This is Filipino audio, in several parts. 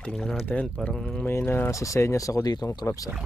Tingnan natin. Parang may nasisenyas ako dito ng crabs ah.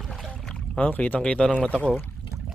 Ah, kitang kita ng mata ko. oh.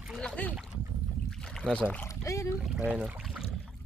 Ang laki. Nasaan? Ayan oh. Ayun oh.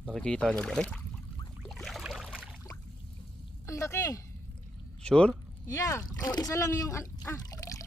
Nakikita niyo ba? Ay, Ang laki. sure? Yeah. Oh, isa lang yung... an- Ah.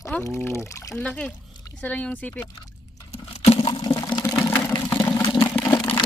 Oh, Oo. ang laki. Isa lang yung sipit.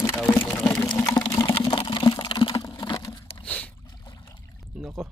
Tawin mo na kayo. Nako.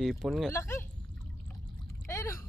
Hipon nga. Laki. Ayun oh.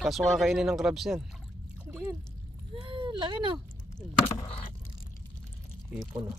Kaso kakainin ng crabs yan. Hindi yan. Ah, laki no. Hipon oh.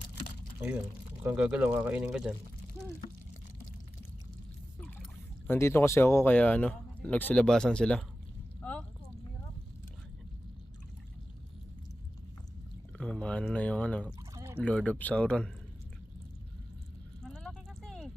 Ayun. Huwag kang gagalaw. Kakainin ka dyan. Nandito kasi ako kaya ano. Nagsilabasan sila. Oh, maano na yung ano. Lord of Sauron. Malalaki kasi.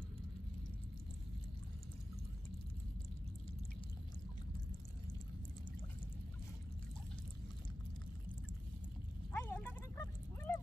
Ay, ang laki ng crab. Malam.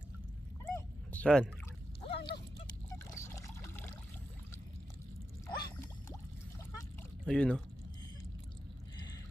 Ali. Saan? Ayun oh.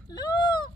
Look!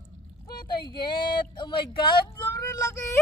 What I get? Oh my God! Sobrang laki!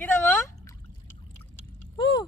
Kita mo? Woo!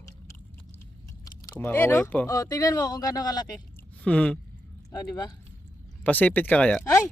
Kumakaway oh. po. Oh, tingnan mo kung gaano kalaki. Hmm. Oh, di ba? Pasipit ka kaya? Ay!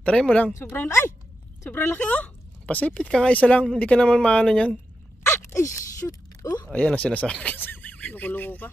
Try mo lang. Sobrang, ay! Sobrang laki oh! Pasipit ka nga isa lang. Hindi ka naman maano yan. Ay, shoot! Oh, Ayan ang sinasabi kasi. loko-loko ka.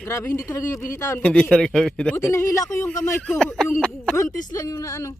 Grabe, hindi talaga yung binitawan. Hindi Buti, talaga bida. buti nahila ko yung kamay ko. Yung gantis lang yung na ano.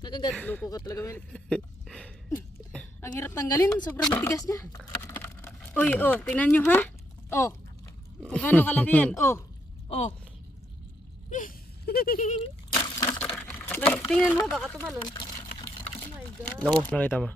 Nakagat, loko ka talaga. Mel. Ang hirap tanggalin, sobrang tigas niya. Uy, oh, tingnan nyo ha. Oh, kung gaano kalaki yan. Oh, oh. Tingnan mo, baka tumalon. Oh my God. Naku, nakita mo.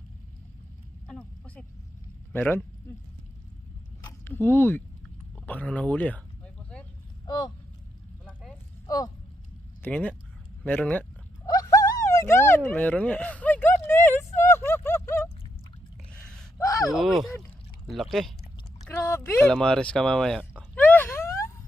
Meron? Hmm. Uy! Parang nahuli ah. Oh. Malaki? Oh. Tingin nga. Meron nga. Oh my God! Ah, meron nga. Oh my goodness! wow, oh my Oo. God. Laki. Grabe! Calamares ka mamaya.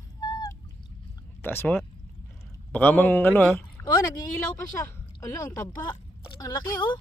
Taas mo nga. Baka mang ano ah. Oh, nag-iilaw pa siya. Ala, ang taba. Ang laki, oh.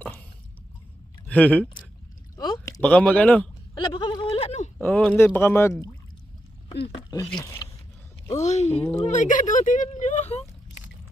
Oh, baka mag ano. Ala, baka makawala, no? Oh, hindi. Baka mag... Mm. Oh. Oh. my God, oh, tingnan niyo.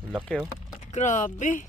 Laki oh. Grabe.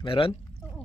Meron? Oo.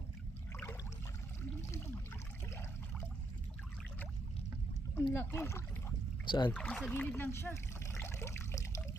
Ang laki. Saan? Nasa gilid lang siya.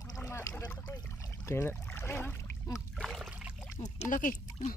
Baka matagat ako eh. Tingin nga. Ayan, oh. Oh. Oh, ang laki. Oh.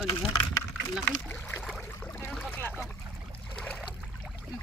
Oh, di ba? Ang laki. Meron bakla, oh. Hmm.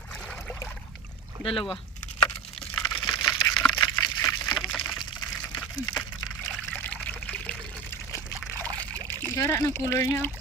Dalawa. Hmm. Gara ng color niya, oh.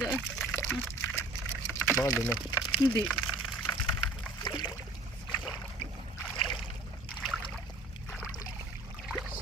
Daan. Baka doon oh. Hindi.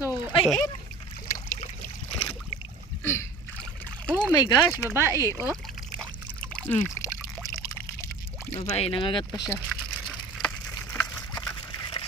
So, ay, ayun. Oh my gosh, babae, oh. Mm. Babae, nangagat pa siya.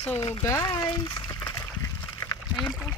So, guys. Ayun po.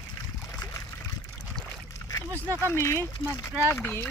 Tapos na kami mag-grabbing.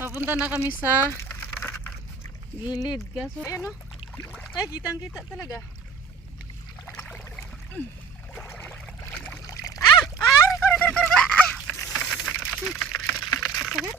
Papunta na kami sa gilid. Kaso, ayan o. Ay, kitang-kita talaga. Mm. Ah! Ah! Riko, riko, riko, riko! Ah! Shoot. Sakit?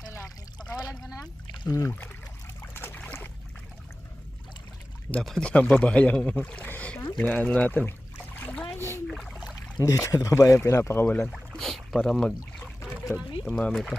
Lalaki. Pakawalan ko na lang. Mm. Dapat nga babayang inaano natin eh. Babayin. Hindi dapat babayang pinapakawalan para mag Mami? tumami pa.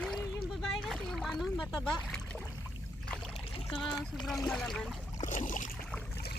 Ay, yung babae kasi yung ano, mataba. At saka sobrang malaman.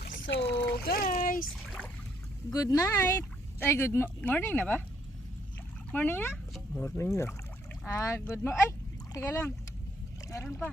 So, guys. Good night. Ay, good mo- morning na ba? Morning na? Morning na. Ah, good morning. Ay, teka lang. Meron pa.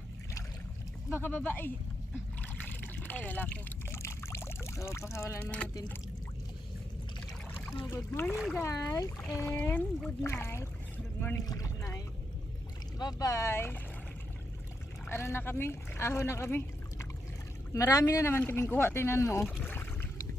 Baka babae. Ay, lalaki. So, pakawalan na natin. So, good morning guys and good night. Good morning and good night. Bye-bye. Ano na kami? Aho na kami. Marami na naman kaming kuha. Tingnan mo. Oh.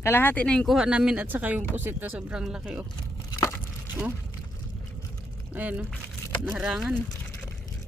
Kalahati na yung kuha namin at saka yung pusit na sobrang laki. Oh. Oh. Ayan oh. Naharangan.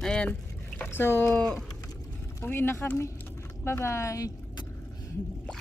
Ayan. So, uwi na kami. Bye-bye.